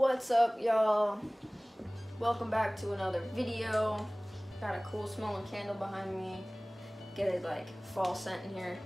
What's up, y'all? Welcome back to another video. Got a cool smelling candle behind me. Get a like fall scent in here.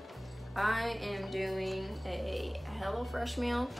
I am doing a HelloFresh meal.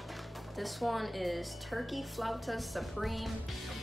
This one is Turkey Flauta Supreme.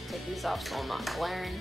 Take these off so I'm not glaring.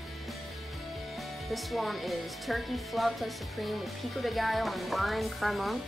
This one is Turkey Flauta Supreme with pico de gallo and lime crema.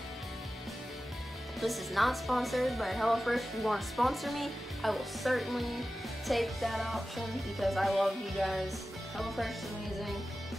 This is not sponsored by HelloFresh. If you want to sponsor me, I will certainly take that option because I love you guys. HelloFresh is amazing,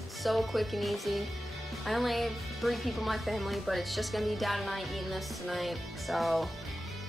so quick and easy. I only have three people in my family, but it's just gonna be Dad and I eating this tonight. So,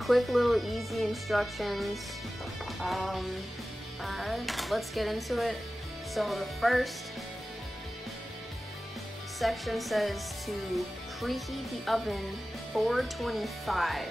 quick little easy instructions. Um, Alright, let's get into it. So the first section says to preheat the oven 425.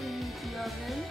Preheat the oven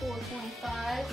425.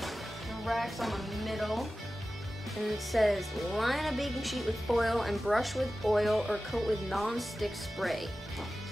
The rack's on the middle. And it says line a baking sheet with foil and brush with oil or coat with non-stick spray.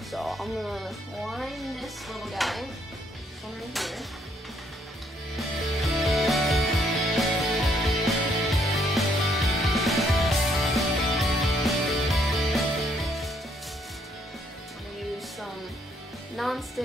So I'm gonna line this little guy. Right here.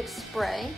Spray.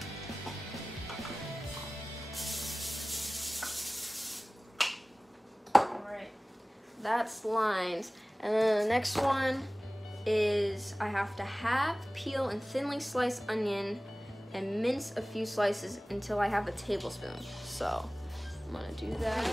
Alright, that's lined. And then the next one is I have to half peel and thinly slice onion and mince a few slices until I have a tablespoon. So I'm gonna do that.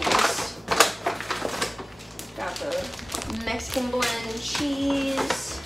Got the Mexican blend cheese,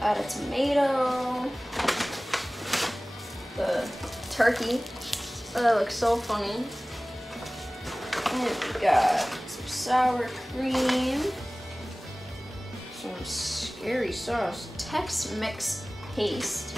add a tomato, the turkey. Oh, that looks so funny. And we got some sour cream, some scary sauce, Tex-Mex paste,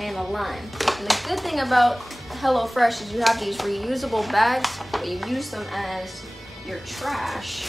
and a lime. And the good thing about HelloFresh is you have these reusable bags, but you use them as your trash.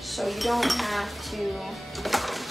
So you don't have to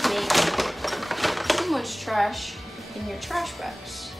make too much trash in your trash bags.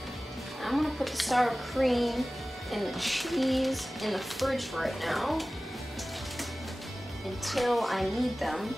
I'm gonna put the sour cream and the cheese in the fridge right now until I need them.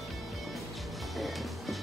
And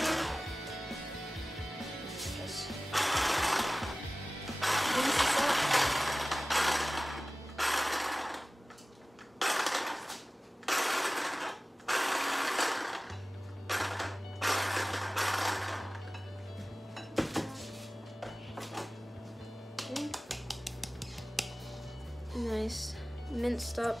minced up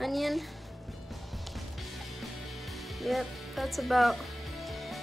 onion. Yep, that's about,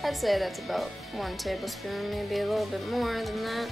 I'd say that's about one tablespoon, maybe a little bit more than that.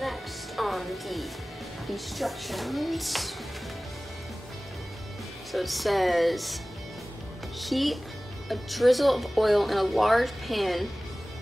Next on the instructions. So it says heat a drizzle of oil in a large pan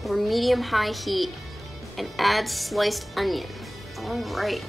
over medium high heat and add sliced onion. All right.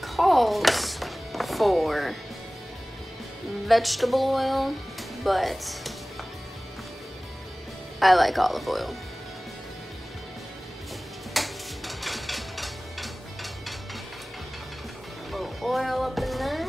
Calls for vegetable oil, but I like olive oil. A little oil up in that.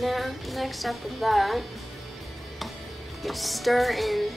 Now, next after that, you stir in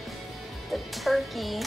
the turkey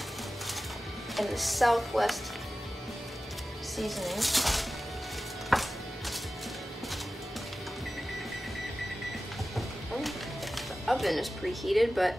and the Southwest seasoning. Oh, The oven is preheated, but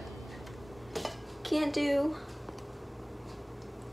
can't do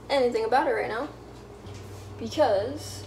anything about it right now because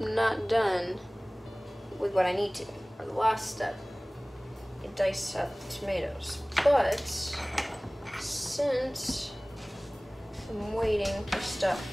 I'm not done with what I need to, or the last step. You dice up the tomatoes. But since I'm waiting for stuff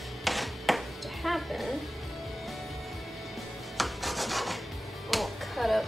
to happen. I'll cut up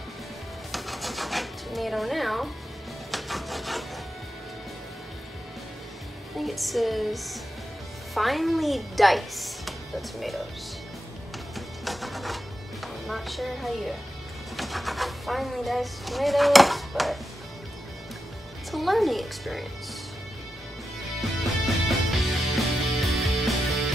tomato now. I think it says finely dice the tomatoes. I'm not sure how you finely dice tomatoes, but it's a learning experience.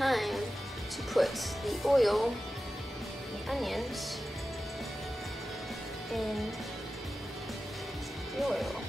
Time to put the oil, the onions, in the oil.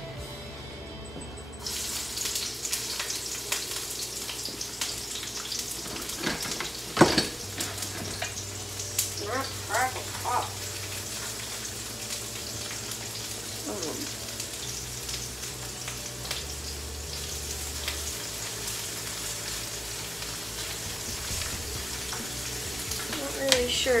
Sure.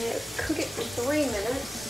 Yeah, cook it for three minutes.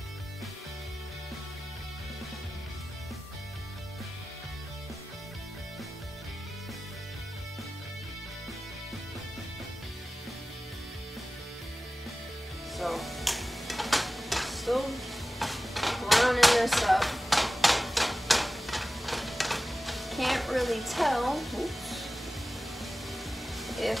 If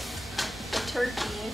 the turkey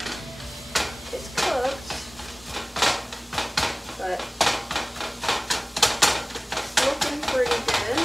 is cooked, but it's looking pretty good.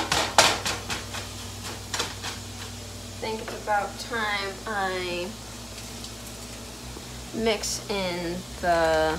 I think it's about time I mix in the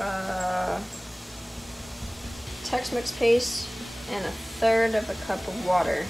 uh, Tex-Mex paste and a third of a cup of water.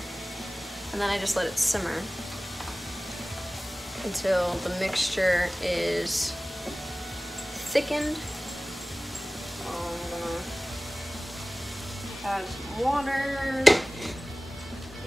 And then I just let it simmer until the mixture is thickened. I'm gonna add some water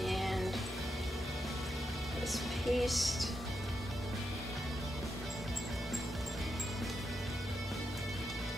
and this paste.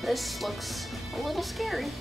This looks a little scary.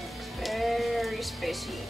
Looks very spacey.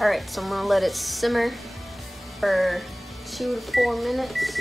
All right, so I'm gonna let it simmer for two to four minutes.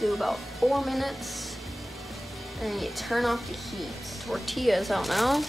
Do about four minutes. And you turn off the heat. Tortillas out now.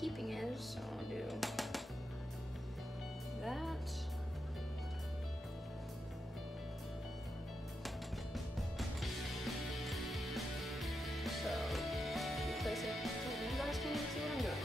Heaping is, so I'll do that. So, place it, you guys can see what I'm doing.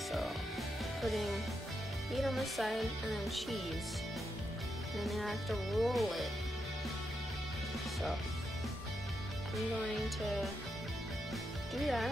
So, putting meat on this side and then cheese. And then I have to roll it. I'm going to do that.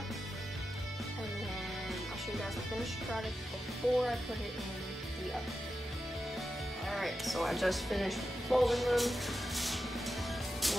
And then I'll show you guys the finished product before I put it in the oven. Alright, so I just finished folding them.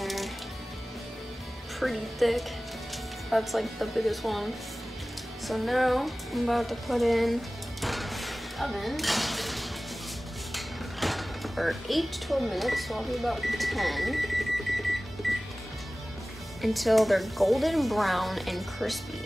They're pretty thick. That's like the biggest one. So now I'm about to put in oven for 8 to 12 minutes, so I'll do about 10 until they're golden brown and crispy.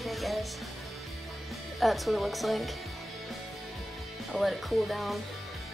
Okay guys, that's what it looks like. I'll let it cool down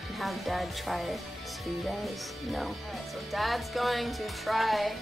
and have dad try it so you guys know. Alright, so dad's going to try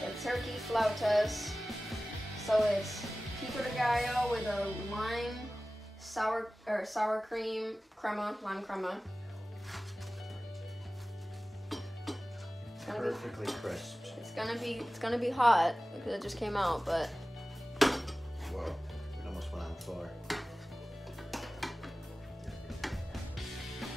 the turkey flautas. So it's pico de gallo with a lime sour or sour cream crema, lime crema. It's gonna be Perfectly crisp. it's gonna be it's gonna be hot because it just came out, but Whoa, it almost went on the floor.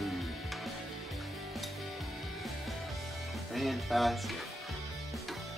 Mm. Fantastic.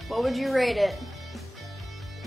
what would you rate it?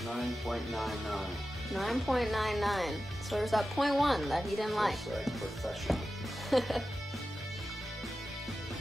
9.99. 9.99. So there's that point one that he didn't like. Like professional.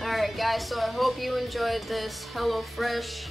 Alright guys, so I hope you enjoyed this HelloFresh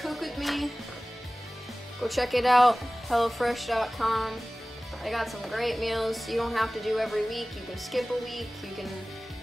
Cook With Me. Go check it out, HelloFresh.com. I got some great meals you don't have to do every week. You can skip a week, you can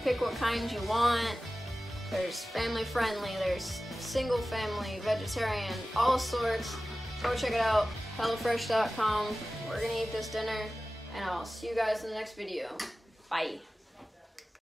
pick what kind you want. There's family friendly, there's single family, vegetarian, all sorts. Go check it out, HelloFresh.com. We're gonna eat this dinner, and I'll see you guys in the next video. Bye.